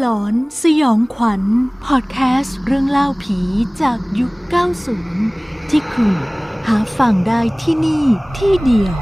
หลอนสยองขวัญพอดแคสต์เรื่องเล่าผีจากยุค 90 ที่คุณหาฟังได้ที่นี่ที่เดียว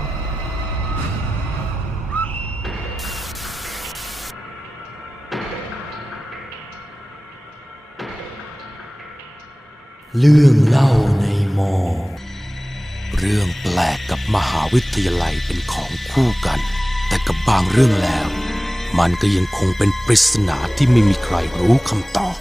เรื่องเล่าในมอ เรื่องแปลกกับมหาวิทยาลัยเป็นของคู่กัน แต่กับบางเรื่องแล้ว มันก็ยังคงเป็นปริศนาที่ไม่มีใครรู้คำตอบ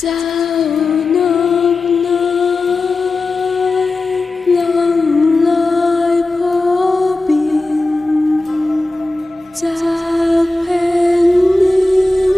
เจ้านกน้อยล่องลอยพอบิน จากแผ่นดิน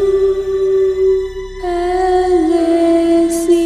แอเลสี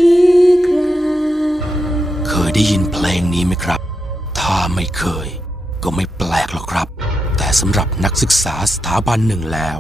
กราเคยได้ยินเพลงนี้ไหมครับ ถ้าไม่เคย ก็ไม่แปลกหรอกครับแต่ สำหรับนักศึกษาสถาบันหนึ่งแล้ว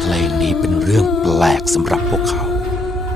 เพลงนี้เป็นเรื่องแปลกสำหรับพวกเขา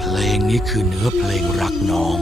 เพลงนี้คือเนื้อเพลงรักน้อง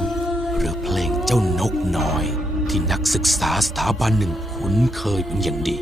หรือเพลงเจ้านกน้อย ที่นักศึกษาสถาบันหนึ่งคุ้นเคยเป็นอย่างดี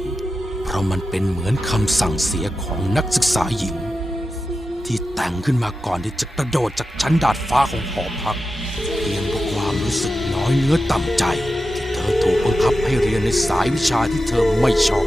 เพราะมันเป็นเหมือนคำสั่งเสียของนักศึกษาหญิง ที่แต่งขึ้นมาก่อนที่จะกระโดดจากชั้นดาดฟ้าของหอพักเพียงเพราะความรู้สึกน้อยเนื้อต่ำใจ ที่เธอถูกบังคับให้เรียนในสายวิชาที่เธอไม่ชอบ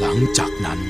หลังจากนั้น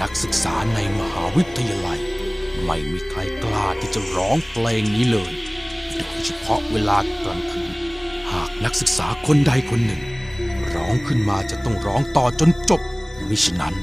นักศึกษาในมหาวิทยาลัย ไม่มีใครกล้าที่จะร้องเพลงนี้เลย โดยเฉพาะเวลากลางคืน หากนักศึกษาคนใดคนหนึ่ง ร้องขึ้นมาจะต้องร้องต่อจนจบมิฉะนั้น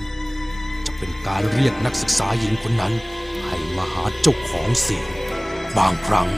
จะเป็นการเรียกนักศึกษาหญิงคนนั้น ให้มาหาเจ้าของเสียง บางครั้ง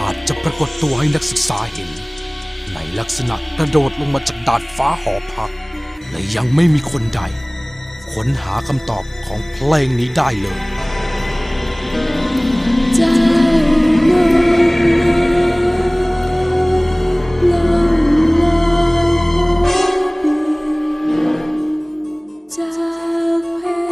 อาจจะปรากฏตัวให้นักศึกษาเห็น ในลักษณะกระโดดลงมาจากดาดฟ้าหอพัก และยังไม่มีคนใดค้นหาคำตอบของเพลงนี้ได้เลย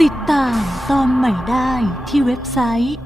ติดตามตอนใหม่ได้ที่เว็บไซต์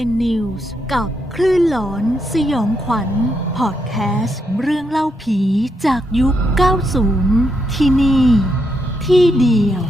inn news กับคลื่นหลอนสยองขวัญพอดแคสต์เรื่องเล่าผีจากยุค 90 ที่นี่ ที่เดียว